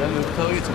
Yani öbür tarafa geçin.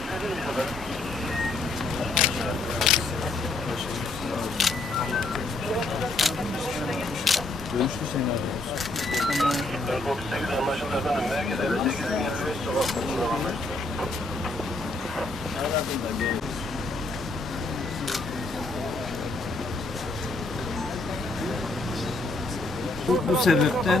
Bu, bu sebepten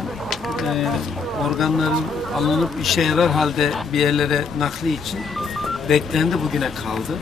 e, organların alınıp işe yarar halde bir yerlere nakli için beklendi bugüne kaldı.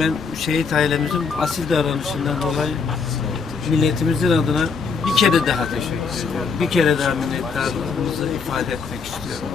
Ben şehit ailemizin asil davranışından dolayı milletimizin adına bir kere daha teşekkür ediyorum. Bir kere daha minnettarlığımızı ifade etmek istiyorum.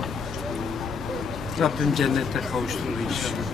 Rabbim cennette kavuşturur inşallah.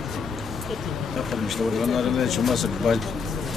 Yapalım işte organların hiç olmazsa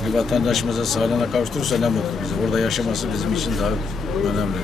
bir, vatandaşımıza sağlığına kavuşturursa ne mutlu bize. Orada yaşaması bizim için daha önemli.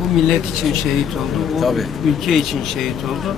Bu millet için şehit oldu. Bu Tabii. ülke için şehit oldu.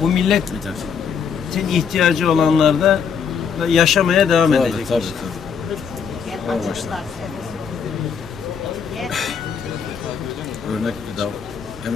Bu milletin ihtiyacı olanlar da da yaşamaya devam Tabii edecek. tabii tabii. O başta. Örnek bir dav hem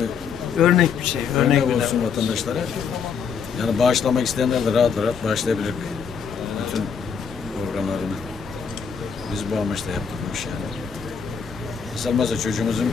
Örnek bir şey, örnek, örnek bir olsun vatandaşlara. Yani bağışlamak isteyenler de rahat rahat bağışlayabilir. Bütün organlarını. Biz bu amaçla yaptık bu işi yani. Salmazsa çocuğumuzun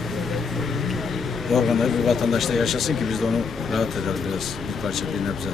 organları bir vatandaşta yaşasın ki biz de onu rahat eder biraz. Bir parça bir nebze.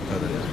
Bu kadar yani.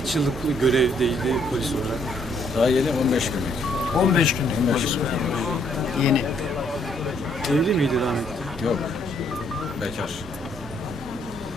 Kaç yıllık görevdeydi polis olarak? Daha yeni 15 günlük. 15 günlük 15 polis memuru. Yeni. Evli miydi rahmetli? Yok. Bekar.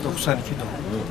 92 doğumlu.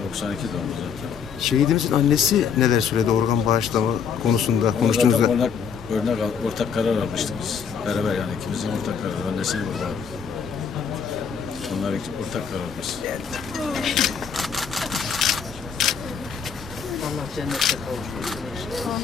Bu 92 doğumlu zaten. Şehidimizin annesi neler söyledi organ bağışlama konusunda konuştuğunuzda? Örnek, örnek ortak karar almıştık biz. Beraber yani ikimizin ortak kararı. Annesinin babası. Onlar ortak kararımız. Allah cennette kavuştursun inşallah.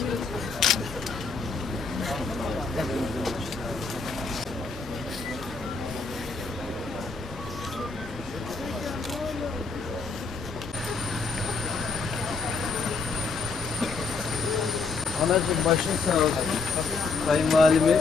Anacığım başın sağ olsun. Sayın Valimi.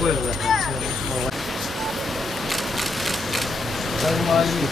Buyurun. Sayın Valimi.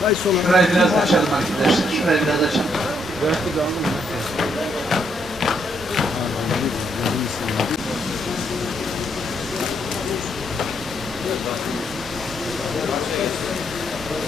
Şurayı biraz açalım arkadaşlar. Şurayı biraz açalım.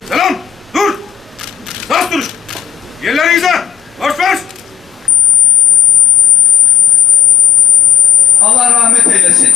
Selam! Dur! Sas duruş! Yerlerinize! Marş marş! Allah rahmet eylesin.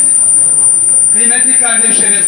Kıymetli kardeşlerim,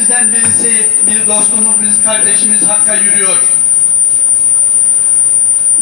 içimizden birisi, bir dostumuz, bir kardeşimiz Hakk'a yürüyor.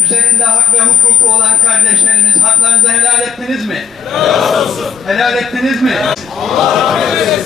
Üzerinde hak ve hukuku olan kardeşlerimiz haklarınızı helal ettiniz mi? Helal olsun. Helal ettiniz mi?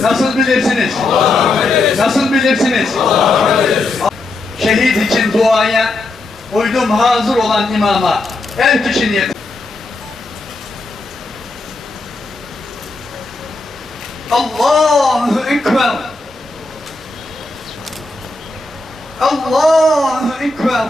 Nasıl bilirsiniz? Nasıl bilirsiniz? Şehit için duaya uydum hazır olan imama her kişi niyet. Allahu Ekber. Allahu Ekber.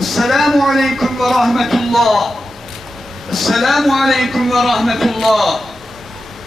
Esselamu Aleyküm ve Rahmetullah. Esselamu Aleyküm ve Rahmetullah.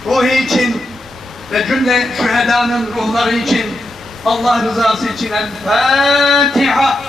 Ruhu için ve cümle şühedanın ruhları için Allah rızası için El Fatiha.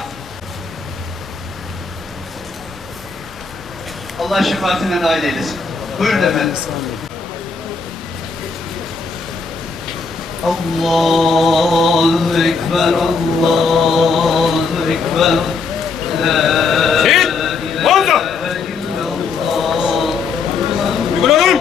Allah şefaatine nail eylesin. Buyurun efendim. Allahu Ekber, Allahu Ekber. Şehit! Hamza! Uygulanın!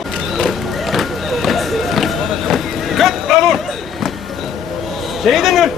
Dikkat! Lan dur! Şehit inin!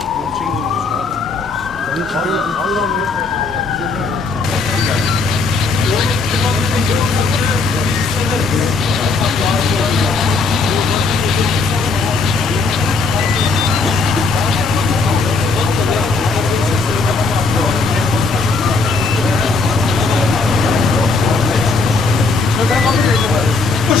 Thank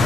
you.